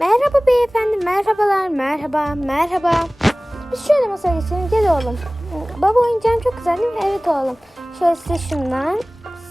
Merhaba beyefendi, merhabalar, merhaba, merhaba. Biz şöyle masaya geçelim, gel oğlum. Baba oyuncağın çok güzel değil mi? Evet oğlum. Şöyle size şundan,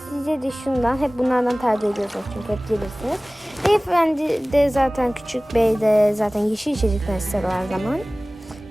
size de şundan. Hep bunlardan tercih ediyorsunuz çünkü hep gelirsiniz. Beyefendi de zaten küçük bey de zaten yeşil içecek ister o her zaman.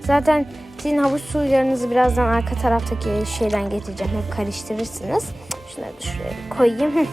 Zaten sizin havuç suylarınızı birazdan arka taraftaki şeyden getireceğim. Hep karıştırırsınız. Şunları da şuraya koyayım.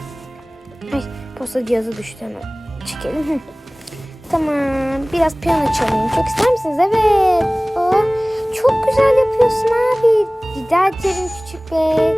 Ay posta cihazı düştü hemen. Çekelim. Tamam. Biraz piyano çalayım. Çok ister misiniz? Evet. Oh, çok güzel yapıyorsun abi. Rica ederim küçük bey.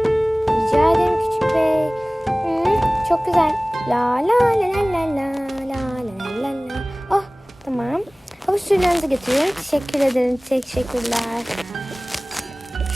Rica ederim küçük bey. Hı, çok güzel. La la la la la la la la la la. Oh tamam. Havuç suyularınızı getiriyorum. Teşekkür ederim. Teşekkürler.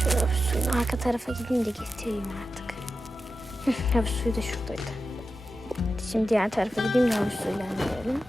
Şöyle havuç suyunu arka tarafa gideyim de getireyim artık. Havuç suyu da şuradaydı. Şimdi diğer tarafa gideyim de havuç suylarını verelim.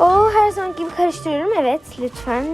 Oo her zaman gibi karıştırıyorum. Evet lütfen.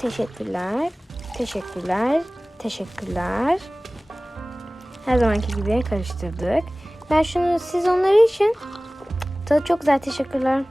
Teşekkürler. Teşekkürler. Teşekkürler. Her zamanki gibi karıştırdık. Ben şunu siz onları için. Tadı çok güzel. Teşekkürler.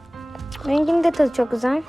Benimkinin de tadı çok güzel.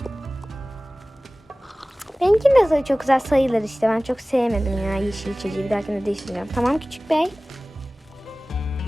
Benimkinin de tadı çok güzel sayılır işte. Ben çok sevmedim ya yeşil içeceği. Bir dahakine değiştireceğim. Tamam küçük bey.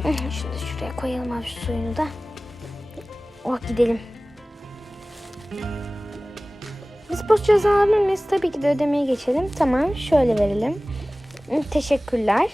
Şunu da şuraya koyalım abi suyunu da. Oh gidelim. Biz alabilir miyiz? Tabii ki de ödemeye geçelim. Tamam şöyle verelim. Teşekkürler.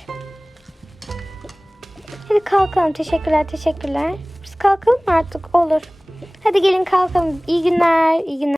Hadi kalkalım. Teşekkürler, teşekkürler. Biz kalkalım artık? Olur. Hadi gelin kalkalım. İyi günler, iyi günler.